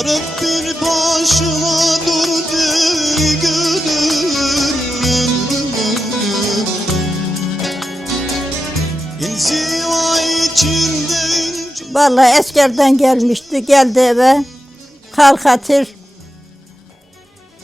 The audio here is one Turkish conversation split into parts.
Varıp bir başıma durdu gönül İnziva içinde Vallahi eskerden gelmişti. Geldi eve. Kalk Hatir.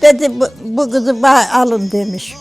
Dedi bu, bu kızı alın demiş.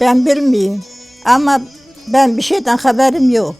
Ben bilmiyorum. Ama ben bir şeyden haberim yok.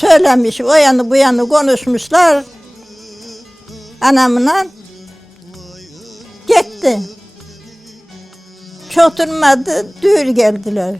Söylemiş, o yanı bu yanı konuşmuşlar. Anamla gitti. Çok durmadı, düğür geldiler.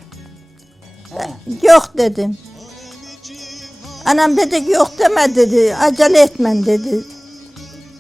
Yok dedim. Anam dedi ki yok deme dedi. Acele etmen dedi.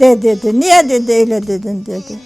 De dedi. Niye dedi öyle dedin dedi.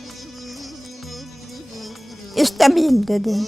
İstemeyeyim dedim.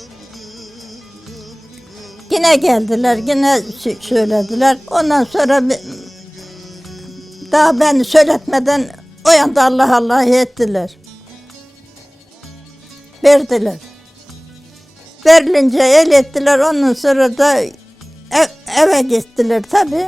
Yine geldiler, sö- söylediler. Ondan sonra daha beni söyletmeden o yanda Allah Allah ettiler. Verdiler. Verilince el ettiler. Ondan sonra da ev- eve gittiler tabii.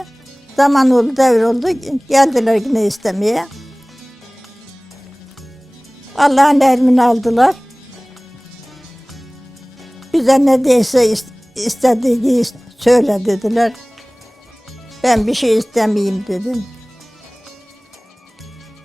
Zaman oldu, devir oldu. Geldiler yine istemeye. Allah'ın emrini aldılar. Bize ne değilse istediği söyle dediler. Ben bir şey istemeyeyim dedim.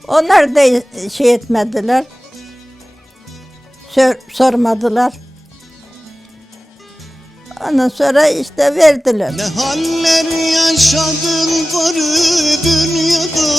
Onlar da şey etmediler. Sor- sormadılar. Ondan sonra işte verdiler. Ne haller yaşadın varı dünyada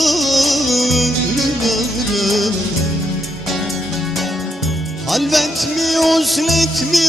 Halvet mi uzlet mi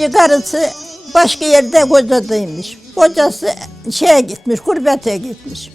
Birinci karısı başka yerde kocadaymış. Kocası şeye gitmiş, gurbete gitmiş.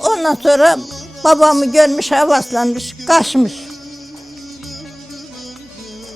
Ondan sonra babamı görmüş, havaslanmış, kaçmış.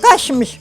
Kaçmış.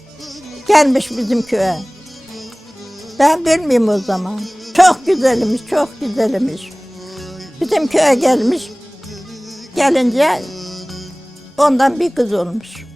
Gelmiş bizim köye. Ben bilmiyorum o zaman. Çok güzelmiş, çok güzelmiş. Bizim köye gelmiş. Gelince ondan bir kız olmuş.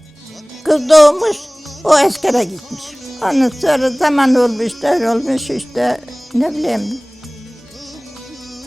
Kız doğmuş, o askere gitmiş. Ondan sonra zaman olmuş, der olmuş işte ne bileyim.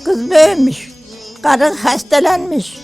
Kız büyümüş, karı hastalanmış.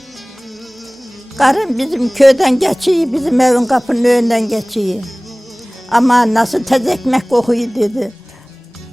Karım bizim köyden geçiyor, bizim evin kapının önünden geçiyor. Ama nasıl tez ekmek kokuyor dedi.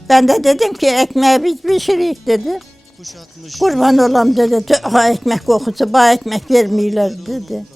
Ben de dedim ki ekmeği biz pişirik dedi. Kuşatmış Kurban olam dedi. "Tüh, ekmek kokusu, bana ekmek vermiyorlar dedi.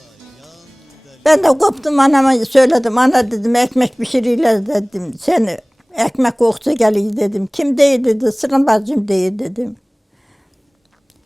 Ben de koptum anama söyledim. Ana dedim ekmek pişiriyorlar dedim. Seni ekmek kokusu geliyor dedim. Kim değil dedi. Sırın bacım değil dedim.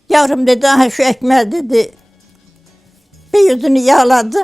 Yavrum dedi aha şu ekmeği dedi. Bir yüzünü yağladı.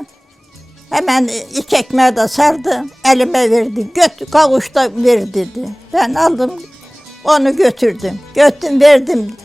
Hemen iki ekmeği de sardı. Elime verdi. Göt kavuşta ver dedi. Ben aldım. Onu götürdüm. Götürdüm verdim.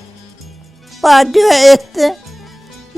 Bana dua etti.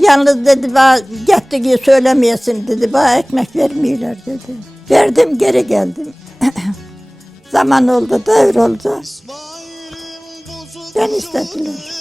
Yalnız dedi bana gitti ki söylemeyesin dedi. Bana ekmek vermiyorlar dedi. Verdim geri geldim. Zaman oldu, devir oldu. Ben istediler.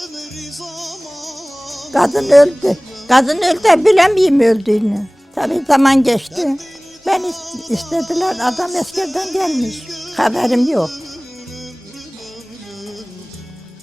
Kadın öldü. Kadın öldü, bilemeyeyim öldüğünü. Tabii zaman geçti. Ben is- istediler, adam eskerden gelmiş. Haberim yok.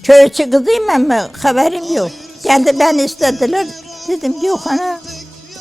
Köyçü kızıyım ama haberim yok. Geldi ben istediler. Dedim yok ana.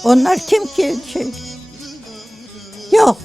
Onlar kim ki? Şey. Yok.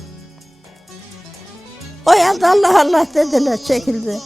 O yanda Allah Allah dediler çekildi.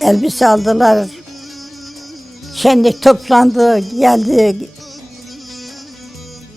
Elbise aldılar. Şenlik toplandı, geldi.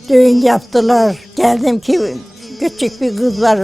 Düğün yaptılar. Geldim ki küçük bir kız var.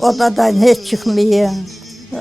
Odadan hiç çıkmıyor.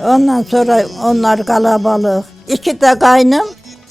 Ondan sonra onlar kalabalık. İki de kaynım,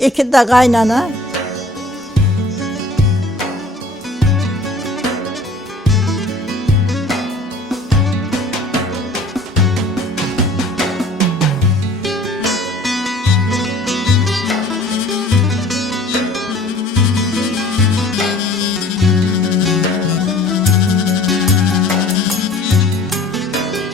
iki de kaynana.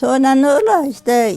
Sonra ne ola işte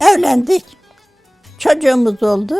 evlendik. Çocuğumuz oldu.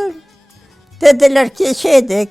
Dediler ki şeydik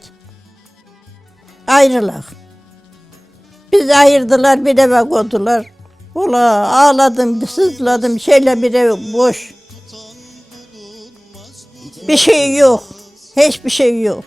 ayrılak. Biz ayırdılar bir eve koydular. Ula ağladım, sızladım, şeyle bir ev boş. Bir şey yok. Hiçbir şey yok.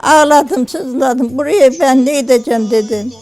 Ağladım, sızladım. Buraya ben ne edeceğim dedim.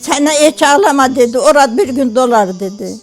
Sana hiç ağlama dedi. Orada bir gün dolar dedi.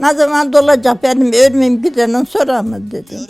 Ne zaman dolacak benim ölmem gidenin sonra mı dedim.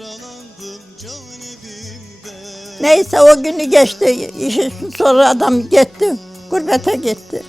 Neyse o günü geçti. İşi sonra adam gitti. Gurbete gitti.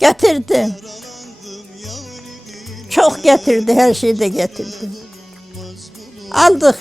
Getirdi. Çok getirdi, her şeyi de getirdi. Aldık,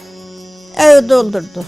ev doldurduk.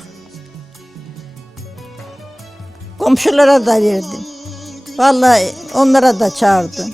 Komşulara da verdim. Vallahi onlara da çağırdım.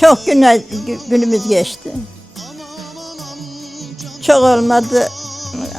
Çok güne, günümüz geçti. Çok olmadı,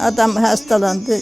adam hastalandı.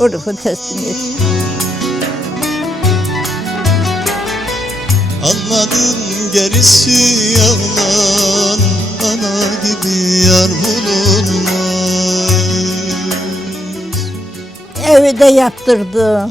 Ruhu teslim etti. Anladım gerisi yalan Ana gibi yar bulunmaz Evi de yaptırdı.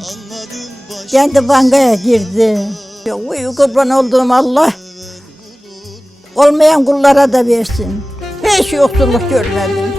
Kendi bankaya girdi. Ya, Uy kurban olduğum Allah olmayan kullara da versin. Hiç yoksulluk görmedim.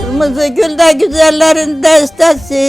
Kırmızı gül de güzellerin destesi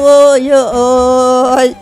oy oy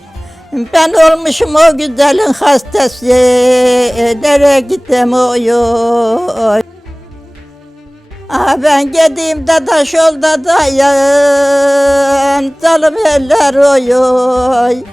Ben olmuşum o güzelin hastası Nereye gittim oy oy Ah ben gideyim de taş yolda dayan Zalim eller oy oy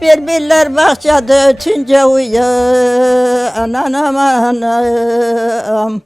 Birbirler bahçede ötünce uyan Anam anam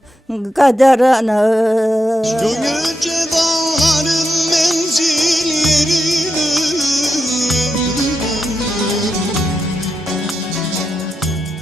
Kader anam.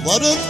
Varıp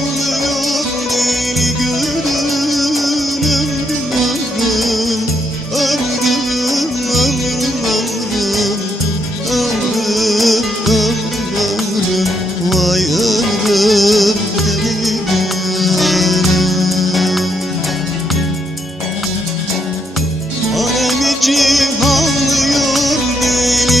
Alemi cihanlıyor deli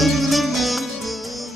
ömrüm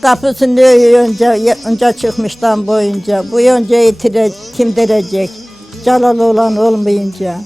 Kapısını önce, önce çıkmıştan boyunca. Bu yoncayı tire, kim derecek? Calalı olan olmayınca.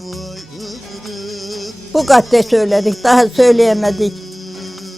Bu kadar söyledik, daha söyleyemedik.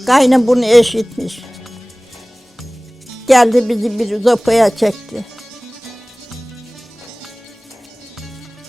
Kaynım bunu eşitmiş. Geldi bizi bir zopaya çekti.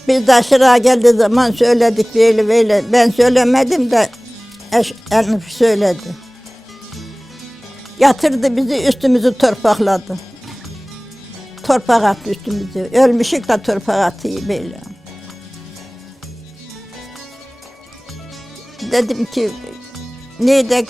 Biz de aşağı geldiği zaman söyledik böyle böyle. Ben söylemedim de eş, Elif söyledi. Yatırdı bizi üstümüzü torpakladı. Torpak attı üstümüzü. Ölmüşük de torpak atıyor böyle. Dedim ki neydi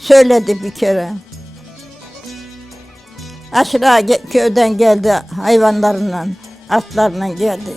söyledi bir kere. Ge- köyden geldi hayvanlarla, atlarla geldi.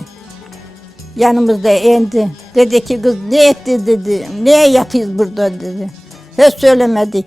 Yanımızda indi. Dedi ki kız ne etti dedi. Niye yatıyoruz burada dedi. Hiç söylemedik.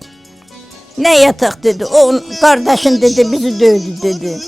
Ne yatak dedi. O kardeşin dedi bizi dövdü dedi.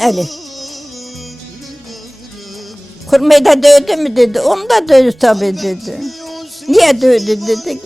Elif. Kurmayı da dövdü mü dedi. Onu da dövdü tabii dedi. Niye dövdü dedi.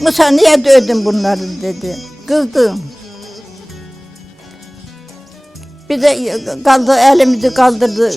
Musa niye dövdün bunları dedi. Kızdım. Bize kaldı elimizi kaldırdı.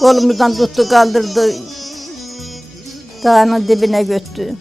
Kolumuzdan tuttu kaldırdı. Dağının dibine götürdü.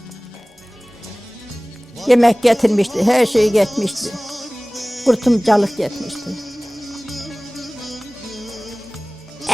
Yemek getirmişti, her şeyi getmişti. Kurtumcalık getmişti.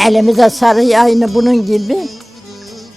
Elimize sarı aynı bunun gibi.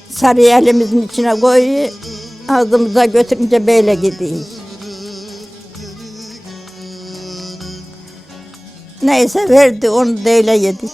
Sarıyı elimizin içine koyuyor, ağzımıza götürünce böyle gidiyor. Neyse verdi onu da öyle yedik.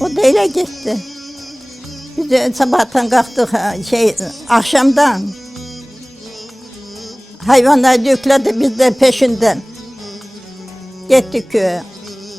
O da öyle gitti. Biz de sabahtan kalktık şey akşamdan. Hayvanlar yükledi biz de peşinden. Gittik köye.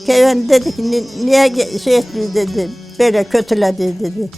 Köye dedik "Ni- niye şey ettiniz dedi. Böyle kötüledi dedi.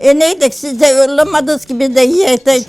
E neydik siz de yollamadınız ki biz de yiyek de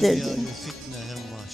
dedi.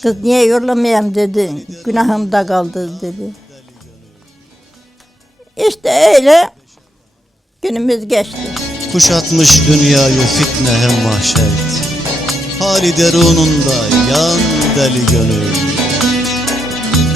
Kız niye yollamayayım dedi. Günahımda kaldı dedi. İşte öyle günümüz geçti. Kuşatmış dünyayı fitne hem mahşert Hali derununda yan deli gönül.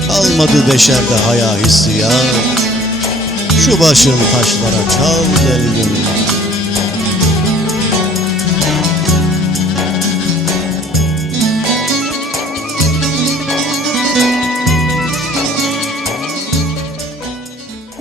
Kalmadı beşerde haya hissiyat. Şu başın taşlara çal deli gönül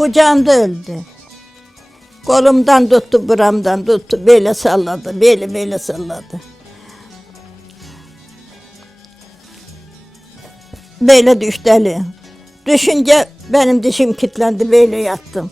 Kucağımda öldü. Kolumdan tuttu, buramdan tuttu. Böyle salladı, böyle böyle salladı. Böyle düştü eli. Düşünce benim dişim kilitlendi, böyle yattım.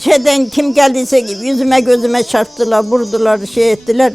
Şeyden kim geldiyse yüzüme gözüme çarptılar, vurdular, şey ettiler.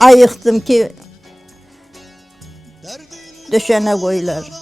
Ayıktım ki döşene koyular.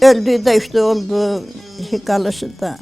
Öldüğü de işte oldu kalışı da.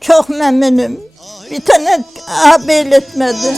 Çok memnunum. Bir tane abi etmedi.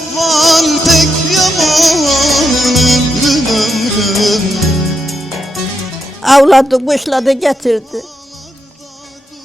Avladı, kuşladı, getirdi.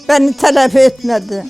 Beni telef etmedi.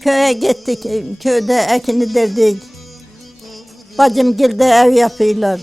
Köye gittik, köyde ekini derdik. Bacım gilde ev yapıyorlar.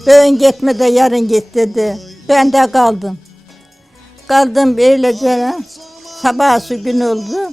Bugün gitme de yarın git dedi. Ben de kaldım. Kaldım böylece. Sabahsı gün oldu.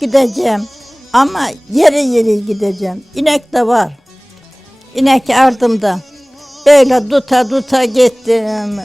Gideceğim. Ama yeri yeri gideceğim. İnek de var. İnek ardımda. Böyle tuta tuta gittim.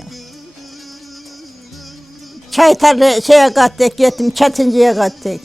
Çaytarlı şeye kattık gittim, Çetinci'ye kattık.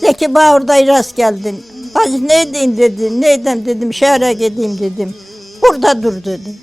Zeki Bağır'da rast geldin. Bacı neydin dedi, neyden dedim, şehre gideyim dedim. Burada dur dedi.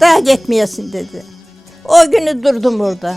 Daha gitmeyesin dedi. O günü durdum orada.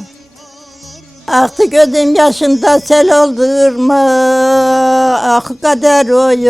Aktı gözüm yaşında sel oldu ırmak, ah kader oy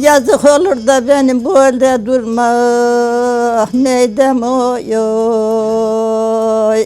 Yazık olur da benim bu halde durma, neydem oy oy.